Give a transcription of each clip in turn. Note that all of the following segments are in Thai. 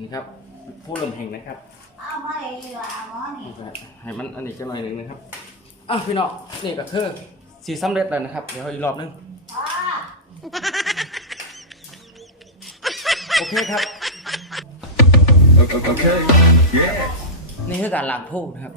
นี่ครับผู้เริ่มแห่งนะครับเอามาเลยดีกว่าหมอนี่ให้มันอันนี้จะหน่อยหนึ่งนะครับอะพี่น้องนี่ก็คือสีสำเร็จแล้วนะครับ เดี๋ยวอีกรอบหนึงอ่าโอเคครับ Okay. Yeah. นี่คือการล้างผู้นะครับ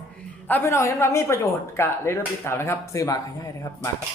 อะพี่น้องเห็นว่ามีประโยชน์กะเลยเริ่มติดตามนะครับซื้อหมากขยายนะครับหมากครับ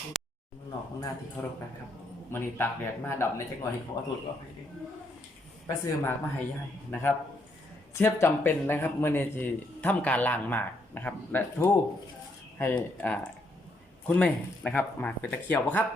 ข้างนอกข้างหน้าที่เคารพนะครับมันนี่ตากแดดมาดับในจังหวะที่เขาเอาถุดออกไป ก็ซื้อหมากมาให้ย่ายนะครับ เชฟจำเป็นนะครับเมื่อนี้ที่ทำการล้างหมากนะครับ และทูให้อ่าคุณแม่นะครับหมากเป็นตะเคียวปะครับ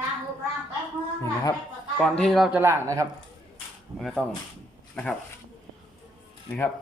ล้างลูกล้างไปเมื่อนี่นะครับ ก่อนที่เราจะล้างนะครับ มันก็ต้องนะครับนี่ครับ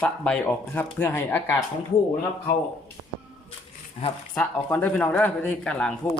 สะใบออกนะครับ เพื่อให้อากาศของผู้นะครับเขานะครับสะออกก่อนเด้อพี่น้องเด้อวิธีการล้างผู้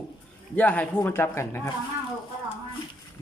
อย่าให้ผู้มันจับกันนะครับ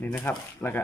นี่นะครับ แล้วก็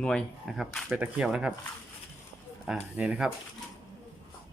หน่วยนะครับ เป็นตะเคียวนะครับ อ่านี่นะครับ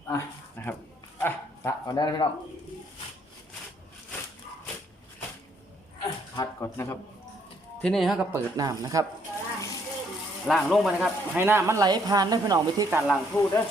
อะนะครับ อะตะก่อนได้แล้วพี่น้องอะพัดก่อนนะครับ ที่นี่เขาก็เปิดน้ำนะครับล้างขึ้นล้างลงไปนะครับ ให้น้ำมันไหลผ่านเด้อพี่น้องวิธีการล้างผู้เด้อ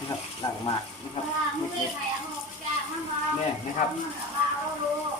นะครับล้างมากนะครับล้างมือใส่เอาลูกจากมันมาเนี่ยนะครับเอาลูก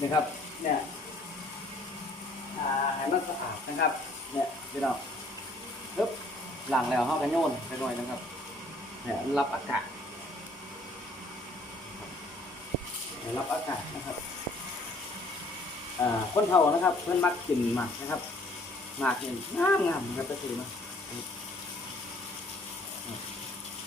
นี่ครับเนี่ยอ่าให้มันสะอาดนะครับ เนี่ยพี่น้องปึ๊บหลังแล้วเขาก็โยนไปหน่อยนะครับเนี่ยรับอากาศเนี่ยรับอากาศนะครับอ่าคนเฒ่านะครับ เพื่อนมักกินหมากนะครับหมากเนี่ยงามงามนะครับไปซื้อมา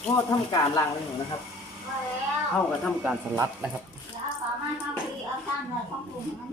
ก็ทำการล้างเลยนะครับมาแล้วเข้ากับทำการสลัดนะครับแล้วต่อมาข้าวปีเอาตั้งเลยของคุณมันแ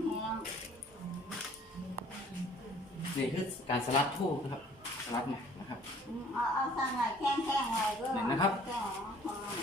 นี่คือการสลัดทูนะครับสลัดหมากนะครับอืมเอาเอาตั้งเลยแข้งแข้งเลยด้วยเห็นนะครับ แข้งของมัน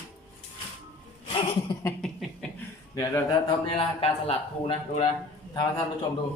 เดี๋ยวเราจะทำนี่ละการสลัดทูนะดูนะทำให้ท่านผู้ชมดู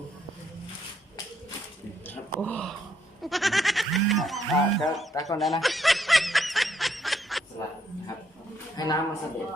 นี่นะครับโอ้อ่าจะตักก่อนได้นะสลัดนะครับ ให้น้ำมันเสด็จ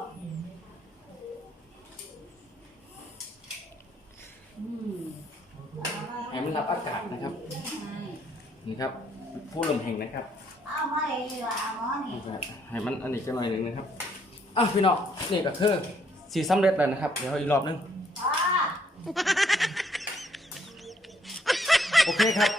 อืม ให้มันรับอากาศนะครับ นี่ครับผู้เริ่มแห่งนะครับเอามาเลยดีกว่าหมอนี่ให้มันอันนี้จะหน่อยหนึ่งนะครับอะพี่น้องนี่ก็คือสีสำเร็จแล้วนะครับ เดี๋ยวอีกรอบหนึงอ่าโอเคครับ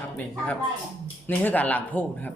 ครับนี่นะครับ นี่คือการล้างผู้นะครับ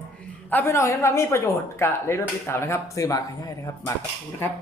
อะพี่น้องเห็นว่ามีประโยชน์กะเลยเริ่มติดตามนะครับ ซื้อหมากขยายนะครับหมากกับผู้นะครับ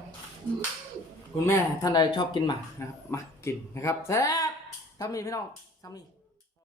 คุณแม่ท่านใดชอบกินหมากนะครับมากินนะครับแซ่บสามีพี่น้องสามี